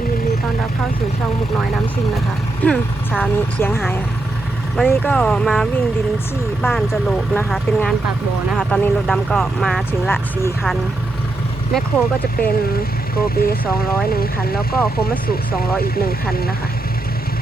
คนยินดีตอนรับเข้าสู่ช่องมุกน้อยน้ำซิงนะคะเช้านี้เสียงหายอะวันนี้ก็มาวิ่งดินที่บ้านจโลกนะคะ เป็นงานปากโบนะคะ ตอนนี้รถดำก็มาถึงละสี่คันแมคโครก็จะเป็นโกเบ200หนึ่งคัน แล้วก็โคมัตสุ200อีกหนึ่งคันนะคะ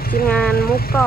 ทีมงานมุกก็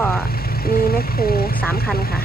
มีแมคโครสามคันค่ะ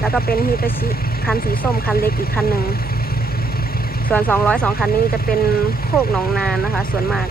แล้วก็เป็นฮิตาชิคันสีส้มคันเล็กอีกคันหนึ่งส่วน202คันนี้จะเป็นโคกหนองนานนะคะ ส่วนมาก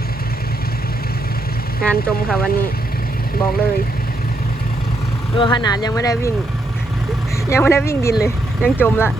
งานจมค่ะวันนี้ บอกเลยเออขนาดยังไม่ได้วิ่ง ยังไม่ได้วิ่งดินเลย ยังจมละ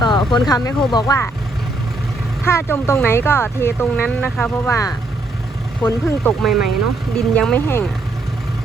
ก็คนขับแมคโครบอกว่า ถ้าจมตรงไหนก็เทตรงนั้นนะคะ เพราะว่าฝนเพิ่งตกใหม่ๆเนาะดินยังไม่แห้ง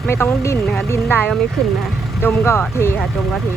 ไม่ต้องดินนะคะดินได้ก็ไม่ขึ้นนะคะจมก็เทค่ะ จมก็เท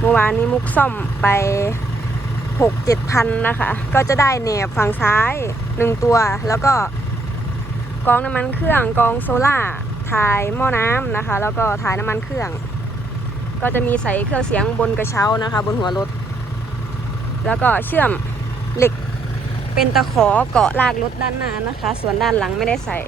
เมื่อวานนี้มุกซ่อมไปหกเจ็ดพันนะคะ ก็จะได้แหนบฝั่งซ้ายหนึ่งตัวแล้วก็ กองน้ำมันเครื่องกองโซล่าถ่ายหม้อน้ำนะคะ แล้วก็ถ่ายน้ำมันเครื่อง ก็จะมีใส่เครื่องเสียงบนกระเช้านะคะ บนหัวรถ แล้วก็เชื่อมเหล็กเป็นตะขอเกาะลากรถด้านหน้านะคะ ส่วนด้านหลังไม่ได้ใส่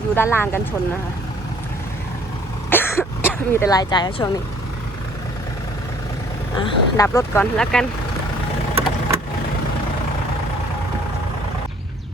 อยู่ด้านล่างกันชนนะคะ มีแต่รายจ่ายช่วงนี้อะดับรถก่อนแล้วกัน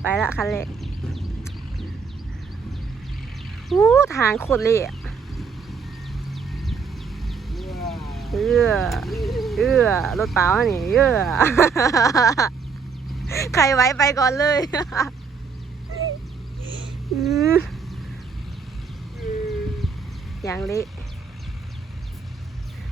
ไปละคันเล็กอู้ทางโคตรเละเอื้อเอื้อรถเปล่านี่เอื้อใครไว้ไปก่อนเลยอย่างเละ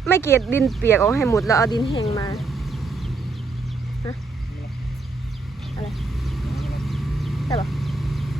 ไม่เกลียดดินเปียกออกให้หมดแล้วเอาดินแห้งมาฮะอะไร ใช่ปะ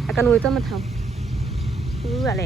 อากานุยต้องมาทำรู้อะไร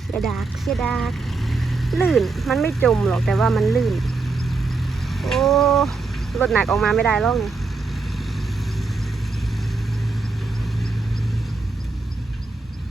เสียดากเสียดากลื่น มันไม่จมหรอกแต่ว่ามันลื่น โอ้รถหนักออกมาไม่ได้หรอกเนี่ย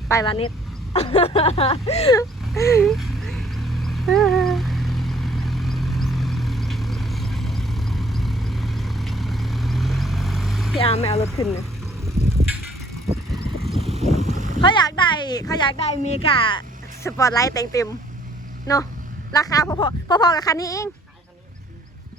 ไปวันนี้ พี่อาร์มไม่เอารถขึ้นเลยเขาอยากได้เขาอยากได้มีกาสปอร์ตไลท์แต่งเต็มเนาะราคาพอๆพอๆกับคันนี้เอง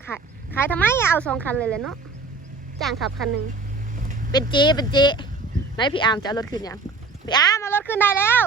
ขายขายทำไมเอาสองคันเลยเลยเนาะจ้างขับคันหนึ่งเป็นเจเป็นเจไหนพี่อาร์มจะเอารถขึ้นยังพี่อาร์มเอารถขึ้นได้แล้ว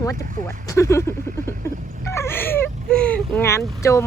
หัวจะปวด งานจม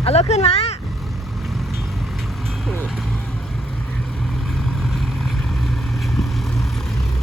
เอารถขึ้นมา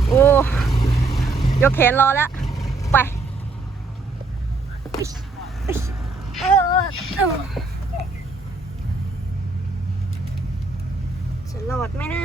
โอ้ยกแขนรอแล้ว ไปจะรอดไหมนะ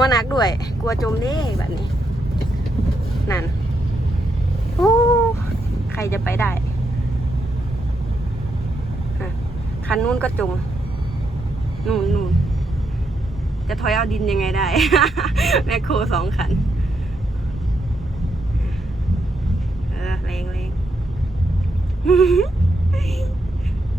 หัวหนักด้วย กลัวจมเด้แบบนี้ นั่นโอ้ใครจะไปได้คันนู้นก็จมนู่นนู่นจะถอยเอาดินยังไงได้ แมคโครสองคัน เออแรงแรง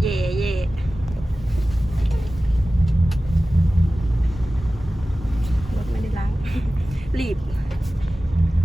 เย่เย่รถไม่ได้ล้าง รีบ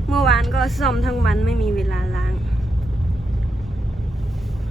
เมื่อ วานก็ซ่อมทั้งวันไม่มีเวลาล้าง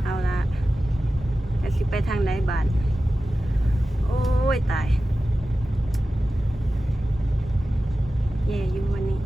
เอาละจะสิไปทางไหนบานโอ้ยตายแย่อยู่วันนี้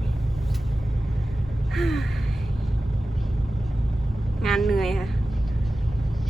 งานเหนื่อยค่ะ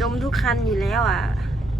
จมทุกคันอยู่แล้วอะ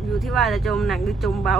อยู่ที่ว่าจะจมหนักหรือจมเบา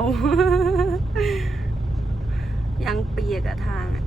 ยังเปียกอะทางอะ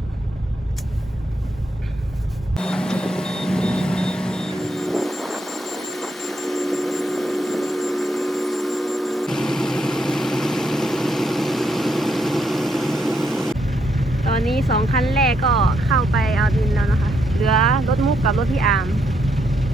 ตอนนี้สองคันแรกก็เข้าไปเอาดินแล้วนะคะ เหลือรถมุกกับรถพี่อาม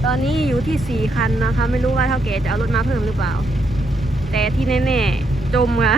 ตอนนี้อยู่ที่สี่คันนะคะ ไม่รู้ว่าเท่าแก่จะเอารถมาเพิ่มหรือเปล่า แต่ที่แน่ๆจมอะ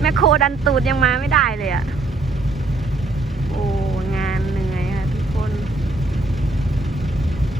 แมคโครดันตูดยังมาไม่ได้เลยอะโอ้งานเหนื่อยค่ะทุกคน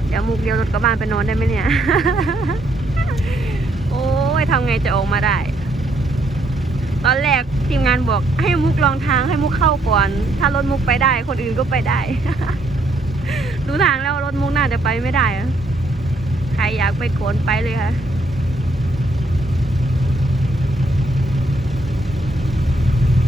เดี๋ยวมุกเดียวรถกลับบ้านไปนอนได้ไหมเนี่ย ยทำไงจะออกมาได้ ตอนแรกทีมงานบอกให้มุกลองทางให้มุกเข้าก่อน ถ้ารถมุกไปได้ คนอื่นก็ไปได้ ดูทางแล้วรถมุกน่าจะไปไม่ได้อะใครอยากไปโขนไปเลยค่ะ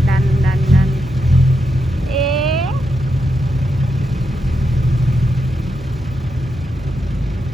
ดันดันดันเอ๊ะ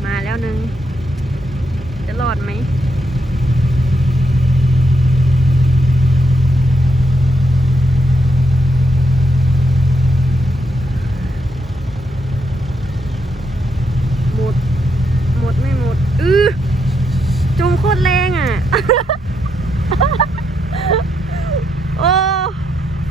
มาแล้วหนึ่งจะรอดไหมหมด หมดไม่หมด อือจมโคตรแรงอะ โอ้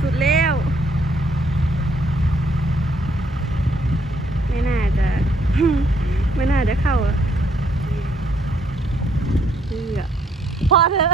สุดแล้ว ไม่น่าจะ ไม่น่าจะเข้าอะเพื่อพอเถอะ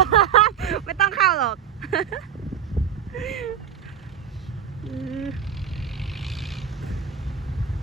ไม่ต้องเข้าหรอกอือ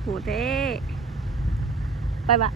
โหเท่ไปบะ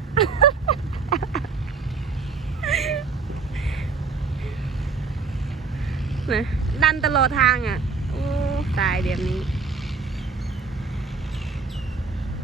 นะดันตลอดทางอะ โอ้ตายเดี๋ยวนี้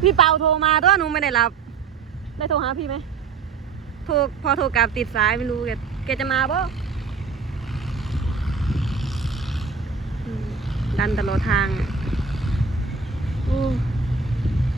พี่เปาโทรมาตัวหนูไม่ได้รับ ได้โทรหาพี่ไหมโทรพอโทรกลับติดสายไม่รู้แกแกจะมาป่ะดันตลอดทางอะอู้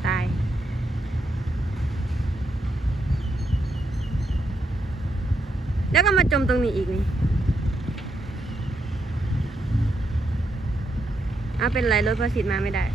ตายแล้วก็มาจมตรงนี้อีกนี่เอาเป็นไรรถประสิทธิ์มาไม่ได้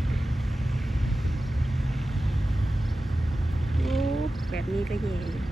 โอ้ แบบนี้ก็แย่อยู่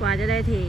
กว่าจะได้ที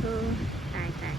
เออตายตาย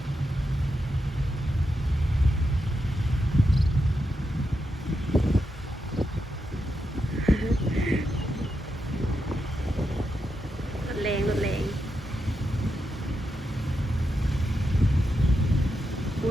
รถแรงรถแรง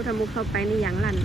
พูทำมุกเข้าไปนี่ยังลั่น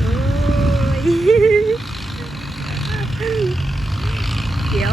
โอ้ยเดี๋ยว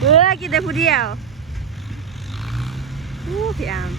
เออกินแต่ผู้เดียวโอ้พี่อาม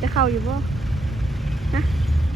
จะเข้าอยู่บ่ฮะ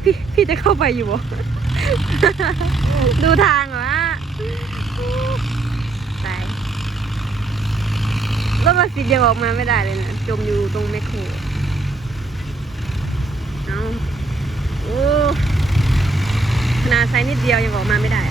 พี่พี่จะเข้าไปอยู่บ่ ดูทางเหรอวะ ตายรถบัสสิยังออกมาไม่ได้เลยนะ จมอยู่ตรงแมคโครเอาโอ้ขนาดไซส์นิดเดียวยังออกมาไม่ได้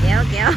แก้วแก้ว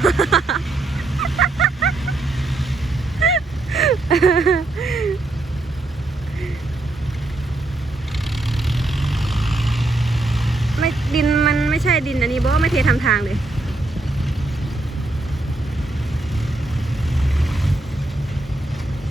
ไม่ดินมันไม่ใช่ดินอันนี้บอกว่าไม่เททำทางเลย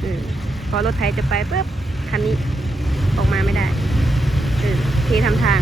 เออ พอรถไถจะไปปุ๊บคันนี้ออกมาไม่ได้เออเททำทาง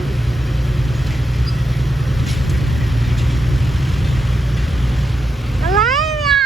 อะไรเนี่ย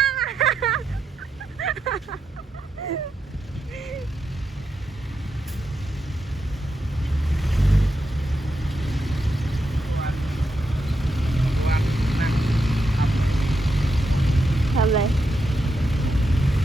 ทำอะไร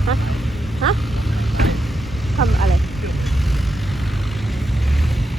ฮะ ฮะ ทำอะไร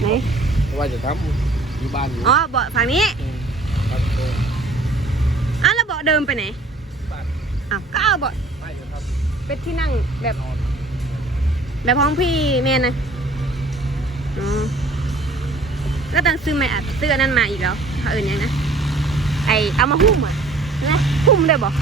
ไหน ว่าจะทำ อยู่บ้านอยู่อ๋อเบาะฝั่งนี้ครับเอออ้าวแล้วเบาะเดิมไปไหนบ้านอ้าวก็เอาเบาะไม่จะทเป็นที่นั่งแบบำนอนแบบห้องพี่เมนนะอ๋อก็ต้องซื้อใหม่อัดซื้ออันนั้นมาอีกแล้วเขาเอื่นยังนะไอเอามาหุ้มอะนะหุ้มได้บอก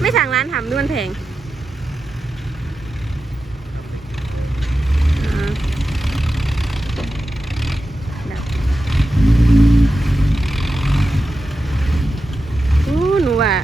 ไม่สั่งร้านทำด้วยมันแพงอ่าได้อู้หนูอะ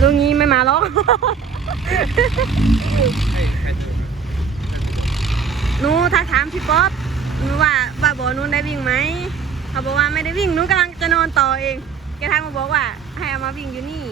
ลุงนี้ไม่มา หรอกให้ใครดูหนูทักถามพี่ป๊อปหนูว่าว่าบอกหนูได้วิ่งไหมเขาบอกว่าไม่ได้วิ่งหนูกำลังจะนอนต่อเองแกทักมาบอกว่า ให้เอามาวิ่งอยู่นี่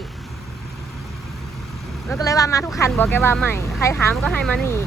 หนูก็เลยว่ามาทุกคันบอกแกว่าไม่ใครถามก็ให้มานี่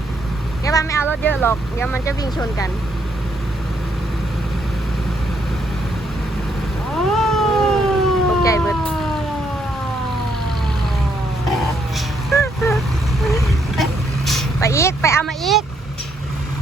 แกว่าไม่เอารถเยอะหรอกเดี๋ยวมันจะวิ่งชนกัน ตกใจเบิด ไปเอามาอีก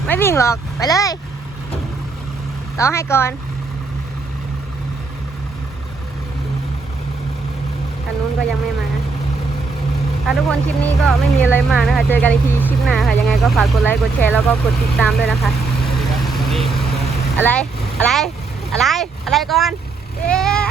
ไม่วิ่งหรอก ไปเลยรอให้ก่อนคันนู้นก็ยังไม่มาค่ะทุกคนคลิปนี้ก็ไม่มีอะไรมากนะคะ เจอกันอีกทีคลิปหน้าค่ะ ยังไงก็ฝากกดไลค์กดแชร์แล้วก็กดติดตามด้วยนะคะ อะไร อะไร อะไร อะไรก่อน เอ๊ะ